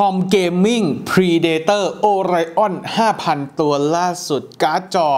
คอมเกมมิ่ง Predator Orion 5,000 ตัวล่าสุด การ์ดจอ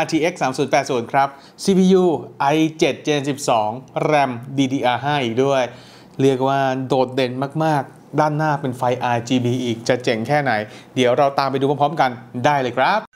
RTX 3080 ครับ CPU i7 Gen 12 RAM DDR5 อีกด้วย เรียกว่าโดดเด่นมาก ๆ ด้านหน้าเป็นไฟ RGB อีกจะเจ๋งแค่ไหน เดี๋ยวเราตามไปดูพร้อม ๆ กันได้เลยครับ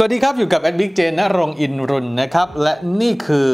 สวัสดีครับ อยู่กับแอดบิกเจนนรงอินรุนนะครับ และนี่คือ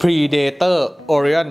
Predator Orion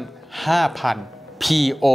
5000 PO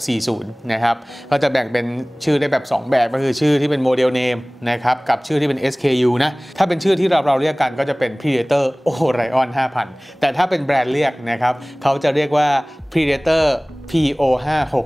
5640 นะครับ ก็จะแบ่งเป็นชื่อได้แบบ 2 แบบก็คือชื่อที่เป็น model name นะครับ กับชื่อที่เป็น SKU นะ ถ้าเป็นชื่อที่เราเราเรียกกันก็จะเป็น Predator Orion 5000 แต่ถ้าเป็นแบรนด์เรียกนะครับ เขาจะเรียกว่า Predator PO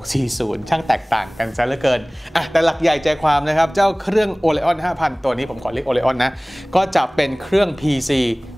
5640 ช่างแตกต่างกันซะเหลือเกินอะแต่หลักใหญ่ใจความนะครับ เจ้าเครื่อง Orion 5000 ตัวนี้ผมขอเรียก Orion นะ ก็จะเป็นเครื่อง PC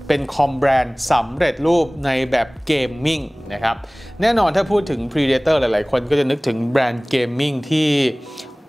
เป็นคอมแบรนด์สำเร็จรูปในแบบเกมมิ่งนะครับแน่นอนถ้าพูดถึง Predator หลาย ๆ คนก็จะนึกถึงแบรนด์เกมมิ่งที่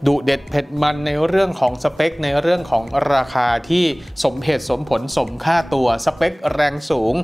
ดุเด็ดเผ็ดมันในเรื่องของสเปค ในเรื่องของราคาที่สมเหตุสมผลสมค่าตัวสเปคแรงสูง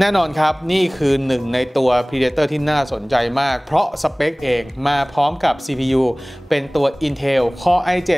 แน่นอนครับ นี่คือหนึ่งในตัว Predator ที่น่าสนใจมาก เพราะสเปคเองมาพร้อมกับ CPU เป็นตัว Intel Core i7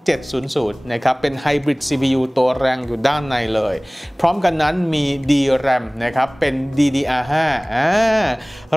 12700 นะครับ เป็น Hybrid CPU ตัวแรงอยู่ด้านในเลย พร้อมกันนั้นมี DRAM นะครับ เป็น DDR5 อ่า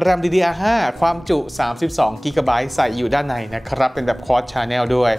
RAM DDR5 ความจุ 32 GB ใส่อยู่ด้านในนะครับ เป็นแบบ Quad Channel ด้วย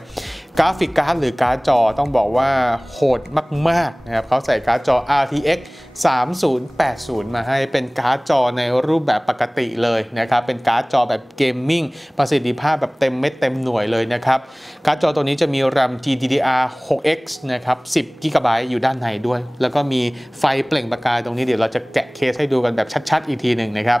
กราฟิกการ์ดหรือการ์ดจอต้องบอกว่าโหดมากๆนะครับเขาใส่การ์ดจอ RTX 3080 มาให้เป็นการ์ดจอในรูปแบบปกติเลยนะครับ เป็นการ์ดจอแบบเกมมิ่งประสิทธิภาพแบบเต็มเม็ดเต็มหน่วยเลยนะครับ การ์ดจอตัวนี้จะมี RAM GDDR6X นะครับ 10 GB อยู่ด้านในด้วย แล้วก็มีไฟเปล่งประกายตรงนี้เดี๋ยวเราจะแกะเคสให้ดูกันแบบชัดๆ อีกทีหนึ่งนะครับ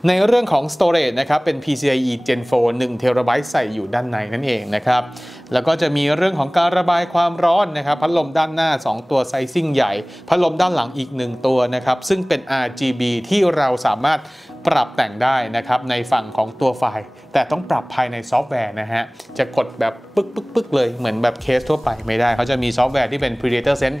ในเรื่องของ storage นะครับเป็น PCIe Gen 4 1 TB ใส่อยู่ด้านในนั่นเองนะครับแล้วก็จะมีเรื่องของการระบายความร้อนนะครับพัดลมด้านหน้า 2 ตัว sizing ใหญ่ พัดลมด้านหลังอีก 1ตัวนะครับซึ่งเป็น RGB ที่เราสามารถปรับแต่งได้นะครับในฝั่งของตัวไฟล์ แต่ต้องปรับภายในซอฟต์แวร์นะฮะจะกดแบบปึ๊กปึ๊กปึ๊กเลยเหมือนแบบเคสทั่วไปไม่ได้ เขาจะมีซอฟต์แวร์ที่เป็น Predator Sense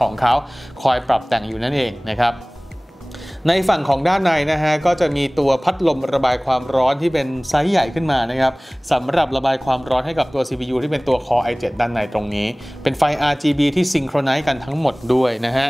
ของเขาคอยปรับแต่งอยู่นั่นเองนะครับในฝั่งของด้านในนะฮะก็จะมีตัวพัดลมระบายความร้อนที่เป็นไซส์ใหญ่ขึ้นมานะครับสำหรับระบายความร้อนให้กับตัว CPU ที่เป็นตัว Core i7 ด้านในตรงนี้ เป็นไฟ RGB ที่ synchronize กันทั้งหมดด้วยนะฮะ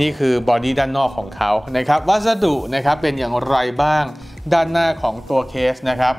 นี่คือ body ด้านนอกของเขานะครับวัสดุนะครับเป็นอย่างไรบ้างด้านหน้าของตัวเคสนะครับ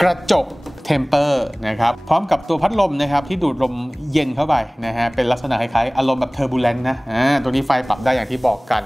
กระจก temper นะครับพร้อมกับตัวพัดลมนะครับที่ดูดลมเย็นเข้าไปนะฮะเป็นลักษณะคล้ายๆอารมณ์แบบ turbulent นะอ่าตัวนี้ไฟปรับได้อย่างที่บอกกัน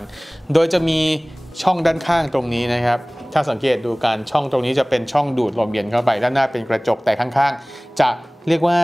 โดยจะมีช่องด้านข้างตรงนี้นะครับถ้าสังเกตดูการช่องตรงนี้จะเป็นช่องดูดลมเย็นเข้าไป ด้านหน้าเป็นกระจกแต่ข้างๆ จะ เรียกว่า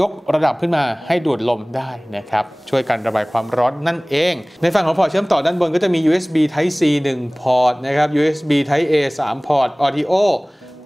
ยกระดับขึ้นมาให้ดูดลมได้นะครับ ช่วยกันระบายความร้อนนั่นเอง ในฝั่งของพอร์ตเชื่อมต่อด้านบนก็จะมี USB Type C 1 พอร์ตนะครับ USB Type A 3 พอร์ต Audio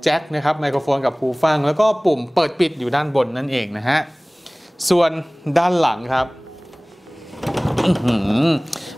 แจ็คนะครับไมโครโฟนกับหูฟัง แล้วก็ปุ่มเปิดปิดอยู่ด้านบนนั่นเองนะฮะ ส่วนด้านหลังครับ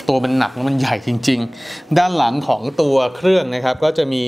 ตัวมันหนักแล้วมันใหญ่จริง ๆ ด้านหลังของตัวเครื่องนะครับ ก็จะมี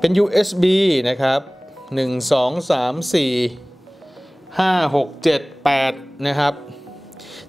เป็น USB นะครับ 1 2 3 4 5 6 7 8 นะครับ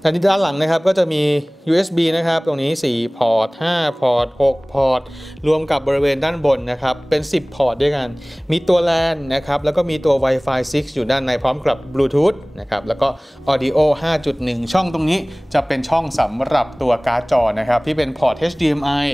ทางที่ด้านหลังนะครับก็จะมี USB นะครับ ตรงนี้ 4 พอร์ต 5 พอร์ต 6 พอร์ต รวมกับบริเวณด้านบนนะครับ เป็น 10 พอร์ตด้วยกัน มีตัว LAN นะครับ แล้วก็มีตัว Wi-Fi 6 อยู่ด้านในพร้อมกับ Bluetooth นะครับ แล้วก็ Audio 5.1 ช่องตรงนี้จะเป็นช่องสำหรับตัวการ์ดจอนะครับ ที่เป็นพอร์ต HDMI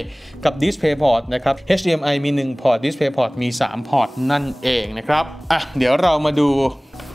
กับ Display Port นะครับ HDMI มี 1 พอร์ต Display Port มี 3 พอร์ตนั่นเองนะครับ อะ เดี๋ยวเรามาดู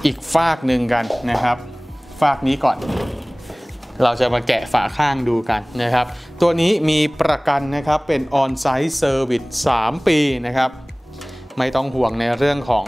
อีกฟากหนึ่งกันนะครับ ฟากนี้ก่อน เราจะมาแกะฝาข้างดูกันนะครับ ตัวนี้มีประกันนะครับเป็น on-site service 3 ปีนะครับ ไม่ต้องห่วงในเรื่องของ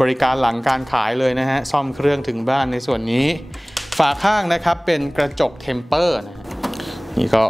บริการหลังการขายเลยนะฮะ ซ่อมเครื่องถึงบ้านในส่วนนี้ ฝาข้างนะครับเป็นกระจก tempered นะฮะนี่ก็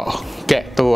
แกะตัว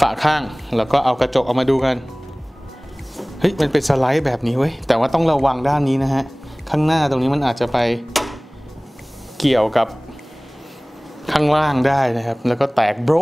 ฝาข้างแล้วก็เอากระจกออกมาดูกัน ฮ้ยมันเป็นสไลด์แบบนี้เว้ยแต่ว่าต้องระวังด้านนี้นะฮะ ข้างหน้าตรงนี้มันอาจจะไปเกี่ยวกับข้างล่างได้นะครับ แล้วก็แตกโบร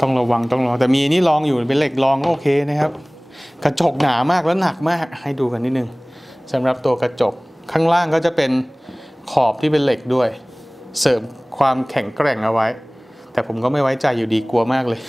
ต้องระวังต้องระวังแต่มีนี่รองอยู่เป็นเหล็กรองก็โอเคนะครับ กระจกหนามากแล้วหนักมากให้ดูกันนิดนึงสำหรับตัวกระจกข้างล่างก็จะเป็นขอบที่เป็นเหล็กด้วย เสริมความแข็งแกร่งเอาไว้ แต่ผมก็ไม่ไว้ใจอยู่ดีกลัวมากเลย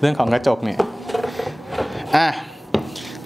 เรื่องของกระจกเนี่ย อะ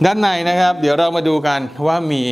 ด้านในนะครับ เดี๋ยวเรามาดูกันว่ามี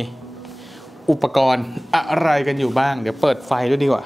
อุปกรณ์อะไรกันอยู่บ้าง เดี๋ยวเปิดไฟด้วยดีกว่า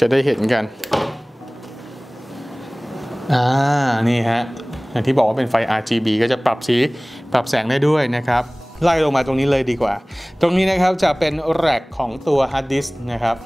จะได้เห็นกัน อ่า นี่ฮะ อย่างที่บอกว่าเป็นไฟ RGB ก็จะปรับสี ปรับแสงได้ด้วยนะครับ ไล่ลงมาตรงนี้เลยดีกว่า ตรงนี้นะครับจะเป็น rack ของตัวฮาร์ดดิสก์นะครับ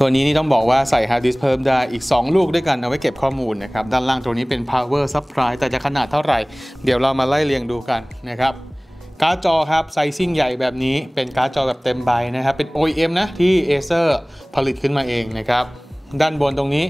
ตัวนี้นี่ต้องบอกว่าใส่ฮาร์ดดิสก์เพิ่มได้อีก 2 ลูกด้วยกันเอาไว้เก็บข้อมูลนะครับ ด้านล่างตรงนี้เป็น power supply แต่จะขนาดเท่าไหร่ เดี๋ยวเรามาไล่เรียงดูกันนะครับการ์ดจอครับ sizing ใหญ่แบบนี้เป็นการ์ดจอแบบเต็มใบนะครับ เป็น OEM นะที่ Acer ผลิตขึ้นมาเองนะครับ ด้านบนตรงนี้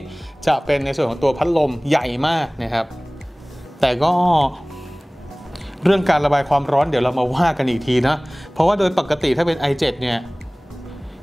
จะเป็นในส่วนของตัวพัดลมใหญ่มากนะครับ แต่ก็เรื่องการระบายความร้อนเดี๋ยวเรามาว่ากันอีกทีนะ เพราะว่าโดยปกติถ้าเป็น i7 เนี่ย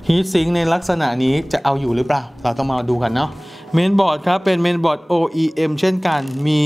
heatsink ในลักษณะนี้จะเอาอยู่หรือเปล่า เราต้องมาดูกันเนาะเมนบอร์ดครับ เป็นเมนบอร์ด OEM เช่นกัน มี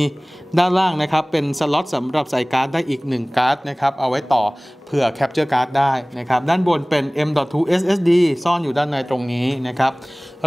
ด้านล่างนะครับ เป็นสล็อตสำหรับใส่การ์ดได้อีก 1 การ์ดนะครับ เอาไว้ต่อเผื่อ capture card ได้นะครับ ด้านบนเป็น M.2 SSD ซ่อนอยู่ด้านในตรงนี้นะครับ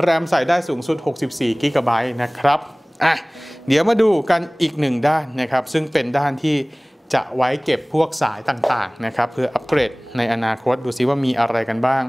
แรมใส่ได้สูงสุด 64 g b นะครับ อะ เดี๋ยวมาดูกันอีกหนึ่งด้านนะครับ ซึ่งเป็นด้านที่จะไว้เก็บพวกสายต่างๆนะครับ เพื่ออัปเกรดในอนาคต ดูซิว่ามีอะไรกันบ้าง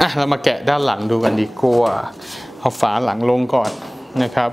อะเรามาแกะด้านหลังดูกันดีกว่าเอาฝาหลังลงก่อนนะครับ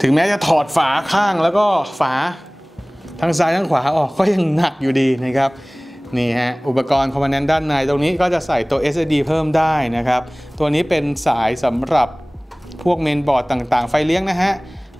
ถึงแม้จะถอดฝาข้างแล้วก็ฝาทั้งซ้ายทั้งขวาออกก็ยังหนักอยู่ดีนะครับนี่ฮะอุปกรณ์ component ด้านในตรงนี้ก็จะใส่ตัว SSD เพิ่มได้นะครับ ตัวนี้เป็นสายสำหรับพวกเมนบอร์ดต่างๆ ไฟเลี้ยงนะฮะ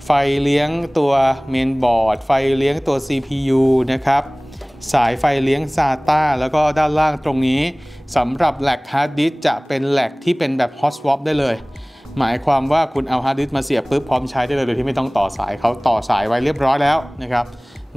ไฟเลี้ยงตัวเมนบอร์ด ไฟเลี้ยงตัว CPU นะครับ สายไฟเลี้ยง SATA แล้วก็ด้านล่างตรงนี้สำหรับ rack ฮาร์ดดิสก์จะเป็น rack ที่เป็นแบบ hot swap ได้เลย หมายความว่าคุณเอาฮาร์ดดิสก์มาเสียบปุ๊บพร้อมใช้ได้เลยโดยที่ไม่ต้องต่อสายเขาต่อสายไว้เรียบร้อยแล้วนะครับ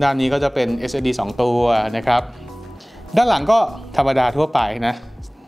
ด้านนี้ก็จะเป็น SSD 2 ตัวนะครับ ด้านหลังก็ธรรมดาทั่วไปนะ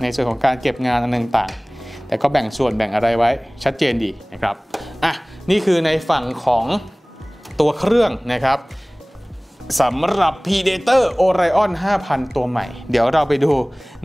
ในส่วนของการเก็บงานอันต่างๆ แต่ก็แบ่งส่วนแบ่งอะไรไว้ชัดเจนดีนะครับอะนี่คือในฝั่งของตัวเครื่องนะครับ สำหรับ Predator Orion 5,000 ตัวใหม่ เดี๋ยวเราไปดู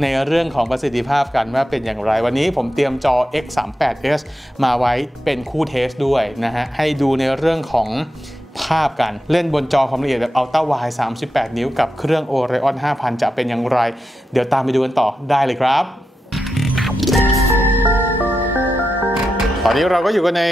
ในเรื่องของประสิทธิภาพกันว่าเป็นอย่างไร วันนี้ผมเตรียมจอ X38s มาไว้เป็นคู่เทสด้วยนะฮะ ให้ดูในเรื่องของภาพกันเล่นบนจอความละเอียดแบบ Ultra Wide 38 นิ้วกับเครื่อง Orion 5,000 จะเป็นอย่างไร เดี๋ยวตามไปดูกันต่อได้เลยครับ ตอนนี้เราก็อยู่กันใน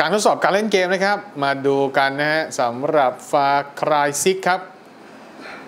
การทดสอบการเล่นเกมนะครับ มาดูกันนะฮะสำหรับ Far Cry 6ครับ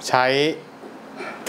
ใช้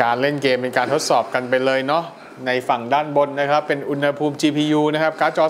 การเล่นเกมเป็นการทดสอบกันไปเลยเนาะในฝั่งด้านบนนะครับ เป็นอุณหภูมิ GPU นะครับการ์ดจอ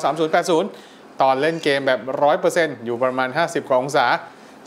3080 ตอนเล่นเกมแบบ 100%อยู่ประมาณ 50กว่าองศา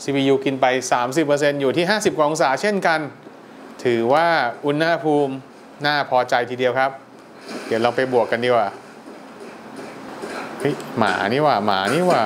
CPU กินไป 30%อยู่ที่ 50กว่าองศาเช่นกัน ถือว่าอุณหภูมิน่าพอใจทีเดียวครับ เดี๋ยวเราไปบวกกันดีกว่า เฮ้ยหมานี่ว่าหมานี่ว่า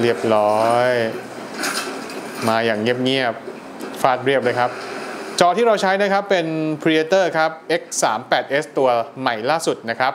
เรียบร้อย มาอย่างเงียบๆฟาดเรียบเลยครับ จอที่เราใช้นะครับเป็น Predator ครับ X38s ตัวใหม่ล่าสุดนะครับ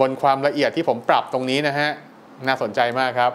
บนความละเอียดที่ผมปรับตรงนี้นะฮะ น่าสนใจมากครับ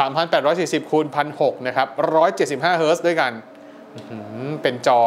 3840คูณ1,600นะครับ175เฮิร์ตซ์ด้วยกัน เป็นจอ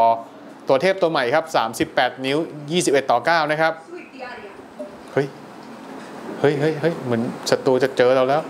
ตัวเทพตัวใหม่ครับ 38 นิ้ว 21 ต่อ 9 นะครับ ฮ้ยเฮ้ยเฮ้ยเหมือนศัตรูจะเจอเราแล้ว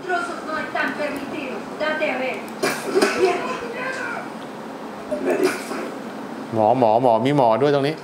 หมอหมอหมอมีหมอด้วยตรงนี้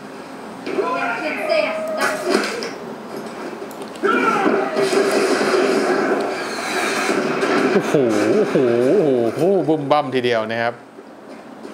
โอ้โหโอ้โหโอ้โหบุ้มบั้มทีเดียวนะครับ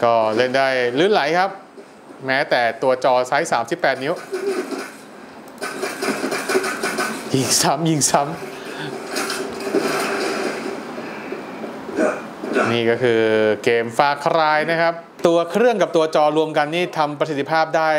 ก็เล่นได้ลื่นไหลครับ แม้แต่ตัวจอไซส์ 38 นิ้ว ยิงซ้ำยิงซ้ำนี่ก็คือเกมฟาครายนะครับ ตัวเครื่องกับตัวจอรวมกันนี่ทำประสิทธิภาพได้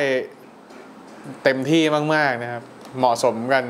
เต็มที่มาก ๆ นะครับ เหมาะสมกัน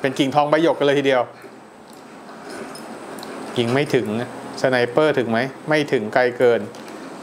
เป็นกิ่งทองใบหยกกันเลยทีเดียว ยิงไม่ถึงสไนเปอร์ถึงไหม ไม่ถึงไกลเกิน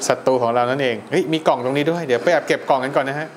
ศัตรูของเรานั่นเองเฮ้ยมีกล่องตรงนี้ด้วย เดี๋ยวไปแอบเก็บกล่องกันก่อนนะฮะ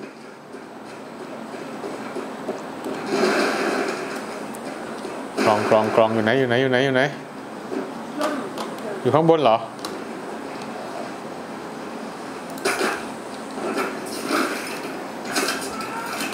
กล่ องกล่องกล่องอยู่ไหนอยู่ไหนอยู่ไหนอยู่ไหนอยู่ข้างบนเหรอ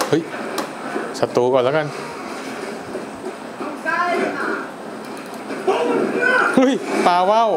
เฮ้ยศัตรูก่อนแล้วกันเฮ้ยปลาว่าว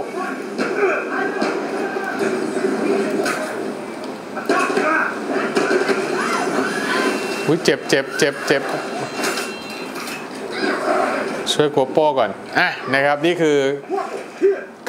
อุ้ยเจ็บเจ็บเจ็บเจ็บ ช่วยกัวโป้ก่อนอะนะครับนี่คือ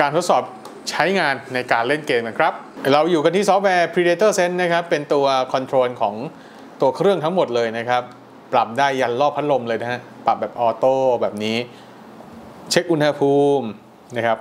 การทดสอบใช้งานในการเล่นเกมนะครับ เราอยู่กันที่ซอฟต์แวร์ Predator Sense นะครับเป็นตัวคอนโทรลของตัวเครื่องทั้งหมดเลยนะครับ ปรับได้ยันรอบพัดลมเลยนะฮะปรับแบบ auto แบบนี้ เช็คอุณหภูมินะครับ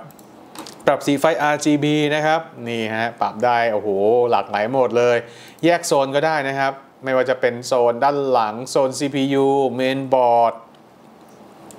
ปรับสีไฟ RGB นะครับนี่ฮะปรับได้โอ้โหหลากหลายโหมดเลย แยกโซนก็ได้นะครับ ไม่ว่าจะเป็นโซนด้านหลังโซน CPU เมนบอร์ด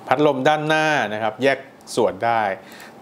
พัดลมด้านหน้านะครับ แยกส่วนได้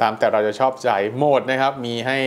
ตามแต่เราจะชอบใจโหมดนะครับ มีให้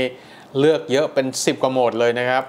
เลือกเยอะเป็น 10 กว่าโหมดเลยนะครับ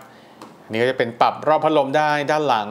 น,นี่ก็จะเป็นปรับรอบพัดลมได้ด้านหลัง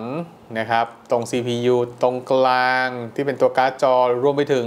นะครับ ตรง CPU ตรงกลางที่เป็นตัวการ์ดจอรวมไปถึง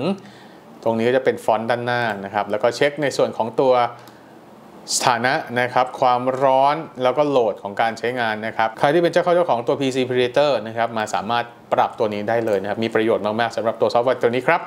ตรงนี้ก็จะเป็น front ด้านหน้านะครับ แล้วก็เช็คในส่วนของตัว สถานะนะครับความร้อนแล้วก็โหลดของการใช้งานนะครับใครที่เป็นเจ้าเข้าเจ้าของตัว PC Predator นะครับมาสามารถปรับตัวนี้ได้เลยนะครับมีประโยชน์มากๆสำหรับตัวซอฟต์แวร์ตัวนี้ครับ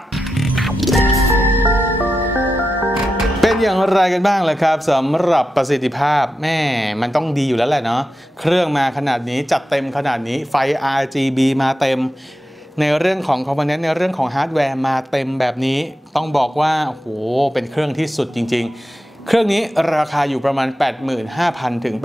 เป็นอย่างไรกันบ้างล่ะครับสำหรับประสิทธิภาพแหมมันต้องดีอยู่แล้วแหละเนาะเครื่องมาขนาดนี้จัดเต็มขนาดนี้ไฟ RGB มาเต็ม ในเรื่องของ component ในเรื่องของฮาร์ดแวร์มาเต็มแบบนี้ ต้องบอกว่าโอ้โหเป็นเครื่องที่สุดจริง ๆ เครื่องนี้ราคาอยู่ประมาณ 85,000 ถึง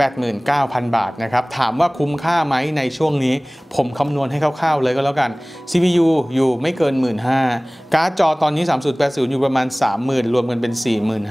89,000 บาทนะครับ ถามว่าคุ้มค่าไหมในช่วงนี้ ผมคำนวณให้คร่าวๆเลยก็แล้วกัน CPU อยู่ไม่เกิน 15,000การ์ดจอตอนนี้ 3080 อยู่ประมาณ 30,000 รวมกันเป็น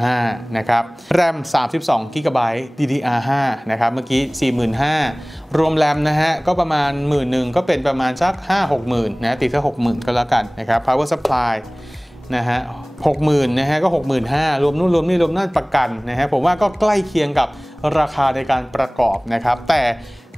45,000นะครับ แรม 32 g b DDR5 นะครับ เมื่อกี้ 45,000 รวมแรมนะฮะ ก็ประมาณ 1 0,000 ก็เป็นประมาณสัก 5-60,000นะตีสัก60,000 ก็แล้วกันนะครับ Power Supply นะฮะหกหมื่นนะฮะก็หกหมื่นห้ารวมนู่นรวมนี่รวมนั่นประกันนะฮะผมว่าก็ใกล้เคียงกับราคาในการประกอบนะครับ แต่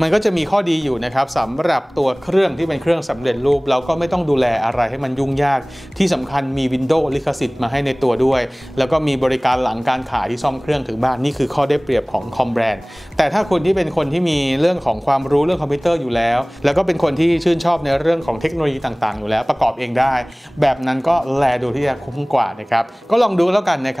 มันก็จะมีข้อดีอยู่นะครับสำหรับตัวเครื่องที่เป็นเครื่องสำเร็จรูป เราก็ไม่ต้องดูแลอะไรให้มันยุ่งยาก ที่สำคัญมี Windows ลิขสิทธิ์มาให้ในตัวด้วย แล้วก็มีบริการหลังการขายที่ซ่อมเครื่องถึงบ้านนี่คือข้อได้เปรียบของคอมแบรนด์แต่ถ้าคุณที่เป็นคนที่มีเรื่องของความรู้เรื่องคอมพิวเตอร์อยู่แล้ว แล้วก็เป็นคนที่ชื่นชอบในเรื่องของเทคโนโลยีต่างๆ อยู่แล้วประกอบเองได้ แบบนั้นก็แลดูที่จะคุ้มกว่านะครับก็ลองดูแล้วกันนะค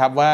รับว่า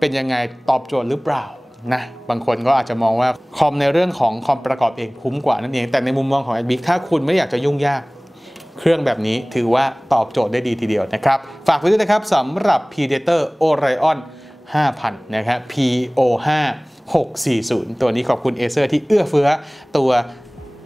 เป็นยังไงตอบโจทย์หรือเปล่า นะบางคนก็อาจจะมองว่าคอมในเรื่องของคอมประกอบเองคุ้มกว่านั่นเอง แต่ในมุมมองของ a d b i c ถ้าคุณไม่อยากจะยุ่งยาก เครื่องแบบนี้ถือว่าตอบโจทย์ได้ดีทีเดียวนะครับ ฝากไว้ด้วยนะครับสำหรับ Predator Orion 5000 นะครับ PO5 640 ตัวนี้ขอบคุณ Acer ที่เอื้อเฟื้อตัว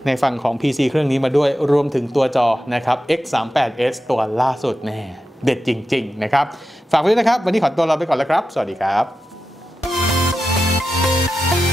ในฝั่งของ PC เครื่องนี้มาด้วยรวมถึงตัวจอนะครับ X38S ตัวล่าสุดแน่เด็ดจริง ๆ นะครับ ฝากไว้ด้วยนะครับ วันนี้ขอตัวลาไปก่อนแล้วครับ สวัสดีครับ Thank you